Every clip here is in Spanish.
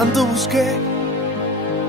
Tanto busqué,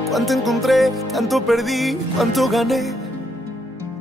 cuánto encontré, tanto perdí, cuánto gané.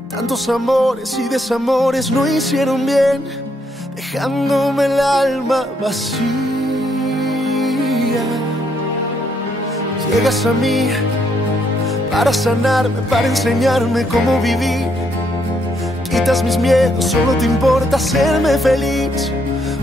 Tantos amores y desamores no hicieron bien, dejándome el alma vacía. Llegas a mí para sanarme, para enseñarme cómo vivir. Quitas mis miedos, solo te importa hacerme feliz,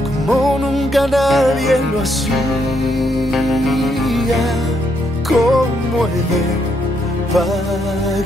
como nunca nadie lo hacía. ¿Cómo he de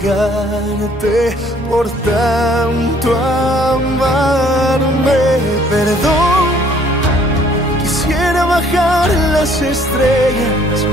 pagarte por tanto amarme? Perdón, quisiera bajar las estrellas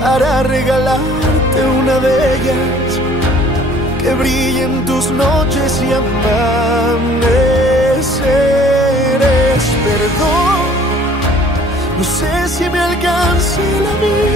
para regalarte una de ellas que brille en tus noches y amaneceres. Perdón, no sé si me alcance la vida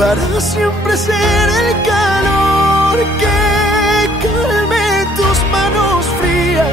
para siempre ser el calor que calme tus manos frías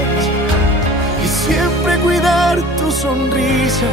y siempre cuidar tu sonrisa.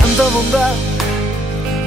Tanta bondad,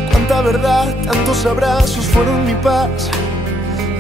cuánta verdad, tantos abrazos fueron mi paz.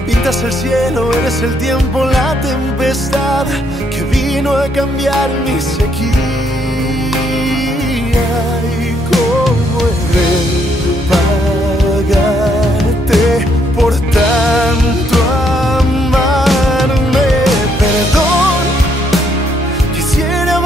Pintas el cielo, eres el tiempo, la tempestad que vino a cambiar mi sequía.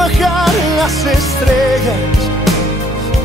Bajar las estrellas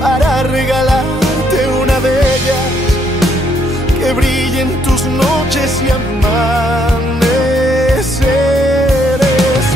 para regalarte una de ellas que brille en tus noches y amaneceres.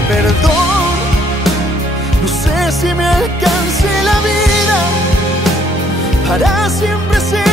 Perdón, no sé si me alcance la vida para siempre ser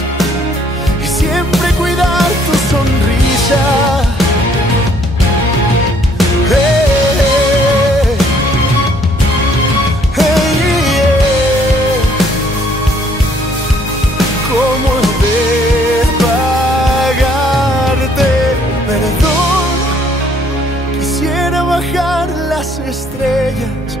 las estrellas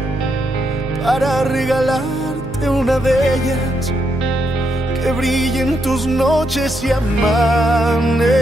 para regalarte una de ellas que brille en tus noches y amaneceres.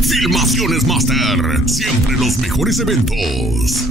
Filmaciones Master. Siempre los mejores eventos.